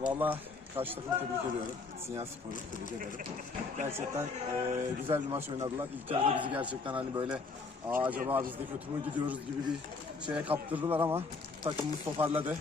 Valla karşı takımı tebrik ediyorum. Sinyal Spor'u tebrik ederim. Gerçekten eee, güzel bir maç oynadılar. İlk yarıda bizi gerçekten hani böyle Aa, acaba biz de kötü mü gidiyoruz gibi bir şeye kaptırdılar ama takımımız toparladı.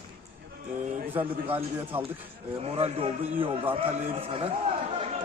Eee, güzel de bir galibiyet aldık. Eee, moral de oldu, iyi oldu Antalya'ya gitmeden.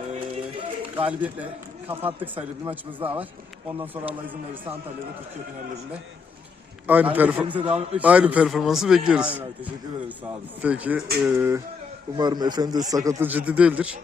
Eee, galibiyetle kapattık sayılı bir maçımız daha var. Ondan sonra Allah izin verirse Antalya'da Türkiye finallerinde Aynı, perfor- galibiyetimize devam etmek aynı istiyoruz. performansı bekliyoruz. Aynen. Teşekkür ederim sağ olun. Peki, e, umarım efendi sakatı ciddi değildir.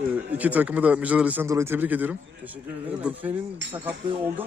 E, iki takımı da mücadelesinden dolayı tebrik ediyorum. Teşekkür ederim. Efe'nin sakatlığı oldu.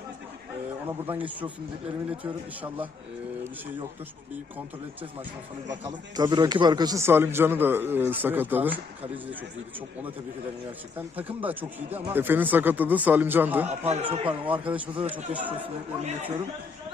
Ee, ona buradan geçmiş olsun dileklerimi iletiyorum. İnşallah e, bir şey yoktur. Bir kontrol edeceğiz maçtan sonra bir bakalım. Tabii rakip arkadaşı Salim Can'ı da e, sakatladı. Evet, kaleci de çok iyiydi. Çok ona tebrik ederim gerçekten. Takım da çok iyiydi ama Efe'nin sakatladığı Salim Can'dı. Aa, pardon çok pardon. O arkadaşımıza da çok geçmiş olsun dileklerimi iletiyorum.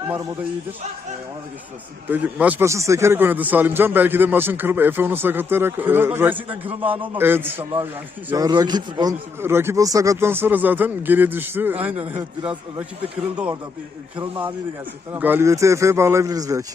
Umarım o da iyidir. Ee, ona da geçmiş olsun. Peki maç başı sekerek oynadı Salim Can. Belki de maçın kırıp Efe onu sakatlayarak e, Kırılma rak- gerçekten kırılma anı olmamış Evet. inşallah abi yani. İnşallah yani rakip on, rakip o sakattan sonra zaten geriye düştü. Aynen evet biraz rakip de kırıldı orada. Bir kırılma anıydı gerçekten ama Galibiyeti Efe'ye bağlayabiliriz belki.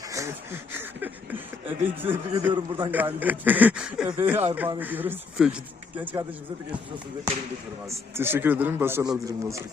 Efe'yi tebrik ediyorum buradan galibiyeti. Efe'yi armağan ediyoruz. Peki Genç kardeşimize de geçmiş olsun dileklerimi iletiyorum abi. teşekkür ederim. Başarılar dilerim. Nasıl